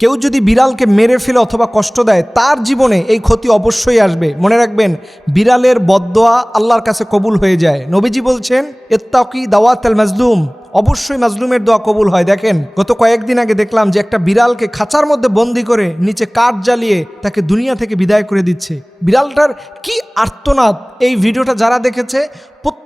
কেউ যদি বিড়ালকে মেরে ফেলে অথবা কষ্ট দেয়, তার জীবনে এই ক্ষতি অবশ্যই আসবে। মনে রাখবেন, বিড়ালের বদোয়া আল্লাহর কাছে কবুল হয়ে যায়। নবীজি বলছেন, এত্তাকি দাওয়াত আল মাজলুম। অবশ্যই মাজলুমের দোয়া কবুল হয়। দেখেন, গত কয়েকদিন আগে দেখলাম যে একটা বিড়ালকে খাঁচার মধ্যে বন্দি করে নিচে কাঠ জ্বালিয়ে তাকে দুনিয়া থেকে বিদায় করে দিচ্ছে। বিড়ালটার কি আর্তনাদ? এই ভিডিওটা যারা দেখেছে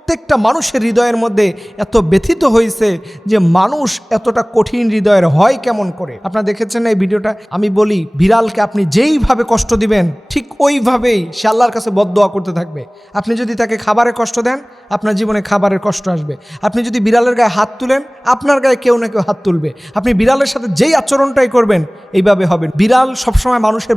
প্রত্যেকটা মানুষের হৃদয়ের মধ্যে এত ব্যথিত হয়েছে যে মানুষ এতটা কঠিন হৃদয়ের হয় কেমন করে। আপনারা দেখেছেন এই ভিডিওটা? আমি বলি, বিড়ালকে আপনি যেইভাবে কষ্ট দিবেন, ঠিক ওইভাবেই সে আল্লাহর কাছে বদদোয়া করতে থাকবে। আপনি যদি তাকে খাবারে কষ্ট দেন, আপনার জীবনে খাবারের কষ্ট আসবে। আপনি যদি বিড়ালের গায়ে হাত তুলেন, আপনার গায়ে কেউ না কেউ হাত তুলবে। আপনি বিড়ালের সাথে যেই আচরণটাই করবেন, এইভাবে হবে বিড়াল সবসময় মানুষের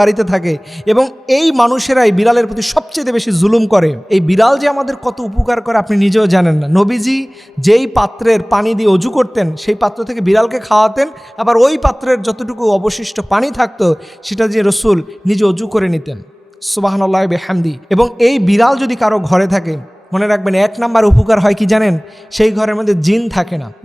বাড়িতে থাকে এবং এই মানুষেরাই বিড়ালের প্রতি সবচেয়ে বেশি জুলুম করে। এই বিড়াল যে আমাদের কত উপকার করে, আপনি নিজেও জানেন না। নবীজি যেই পাত্রের পানি দিয়ে অজু করতেন, সেই পাত্র থেকে বিড়ালকে খাওয়াতেন, আবার ওই পাত্রের যতটুকু অবশিষ্ট পানি থাকতো, সেটা দিয়ে রসুল নিজে অজু করে নিতেন। সুবাহান্লাহ বেহামদি। এবং এই বিড়াল যদি কারও ঘরে থাকে, মনে রাখবেন এক নাম্বার উপকার হয় কি জানেন? সেই ঘরের মধ্যে জিন থাকে না।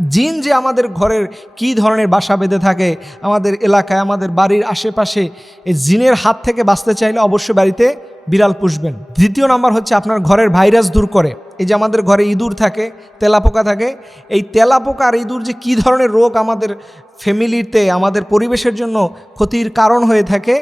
জিন যে আমাদের ঘরের কি ধরনের বাসা বেঁধে থাকে, আমাদের এলাকায়, আমাদের বাড়ির আশেপাশে, এই জিনের হাত থেকে বাঁচতে চাইলে অবশ্যই বাড়িতে বিড়াল পুষবেন। দ্বিতীয় নাম্বার হচ্ছে আপনার ঘরের ভাইরাস দূর করে। এই যে আমাদের ঘরে ইঁদুর থাকে, তেলাপোকা থাকে, এই তেলাপোকা আর ইঁদুর যে কী ধরনের রোগ আমাদের ফ্যামিলিতে, আমাদের পরিবেশের জন্য ক্ষতির কারণ হয়ে থাকে,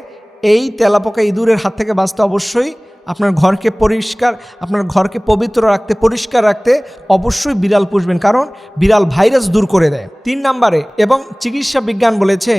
এই তেলাপোকা ইঁদুরের হাত থেকে বাঁচতে অবশ্যই আপনার ঘরকে পরিষ্কার, আপনার ঘরকে পবিত্র রাখতে, পরিষ্কার রাখতে অবশ্যই বিড়াল পুষবেন। কারণ বিড়াল ভাইরাস দূর করে দেয়। তিন নাম্বারে, এবং চিকিৎসা বিজ্ঞান বলেছে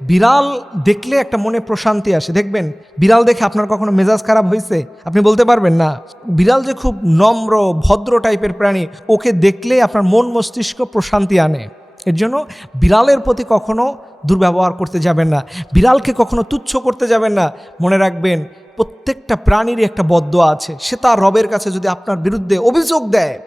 বিড়াল দেখলে একটা মনে প্রশান্তি আসে। দেখবেন, বিড়াল দেখে আপনার কখনো মেজাজ খারাপ হয়েছে আপনি বলতে পারবেন না। বিড়াল যে খুব নম্র, ভদ্র টাইপের প্রাণী, ওকে দেখলে আপনার মন মস্তিষ্ক প্রশান্তি আনে। এর জন্য বিড়ালের প্রতি কখনো দুর্ব্যবহার করতে যাবেন না। বিড়ালকে কখনো তুচ্ছ করতে যাবেন না। মনে রাখবেন, প্রত্যেকটা প্রাণীরই একটা বদোয়া আছে। সে তার রবের কাছে যদি আপনার বিরুদ্ধে অভিযোগ দেয়,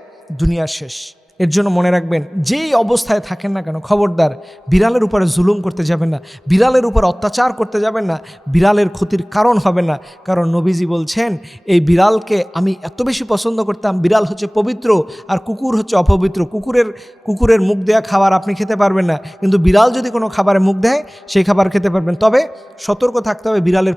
দুনিয়া শেষ। এর জন্য মনে রাখবেন, যেই অবস্থায় থাকেন না কেন, খবরদার, বিড়ালের উপরে জুলুম করতে যাবেন না, বিড়ালের উপর অত্যাচার করতে যাবেন না, বিড়ালের ক্ষতির কারণ হবে না। কারণ নবীজি বলছেন, এই বিড়ালকে আমি এত বেশি পছন্দ করতাম, বিড়াল হচ্ছে পবিত্র আর কুকুর হচ্ছে অপবিত্র। কুকুরের কুকুরের মুখ দেয়া খাবার আপনি খেতে পারবেন না। কিন্তু বিড়াল যদি কোনো খাবারে মুখ দেয়, সেই খাবার খেতে পারবেন। তবে সতর্ক থাকতে হবে বিড়ালের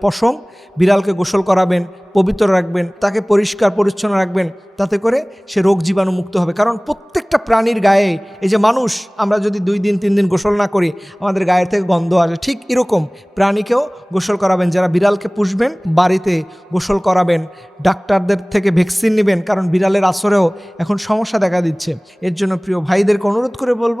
পশম, বিড়ালকে গোসল করাবেন পবিত্র রাখবেন, তাকে পরিষ্কার, পরিচ্ছন্ন রাখবেন, তাতে করে সে রোগ জীবাণু মুক্ত হবে। কারণ প্রত্যেকটা প্রাণীর গায়ে, এই যে মানুষ, আমরা যদি দুই দিন, তিন দিন গোসল না করি, আমাদের গায়ের থেকে গন্ধ আসে। ঠিক এরকম প্রাণীকেও গোসল করাবেন, যারা বিড়ালকে পুষবেন, বাড়িতে গোসল করাবেন, ডাক্তারদের থেকে ভ্যাকসিন নেবেন, কারণ বিড়ালের আসরেও এখন সমস্যা দেখা দিচ্ছে। এর জন্য প্রিয় ভাইদেরকে অনুরোধ করে বলব,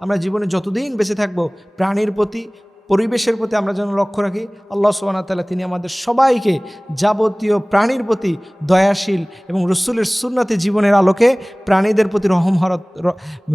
আমরা জীবনে যতদিন বেঁচে থাকব, প্রাণীর প্রতি পরিবেশের প্রতি আমরা যেন লক্ষ্য রাখি, আল্লাহ সোহানা তালা তিনি আমাদের সবাইকে যাবতীয় প্রাণীর প্রতি দয়াশীল এবং রসুলের সুন্নাতে জীবনের আলোকে প্রাণীদের প্রতি রহম হওয়ার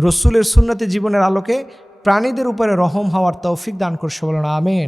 রসুলের সুন্নাতে জীবনের আলোকে প্রাণীদের উপরে রহম হওয়ার তৌফিক দান করছে বলেন, আমেন।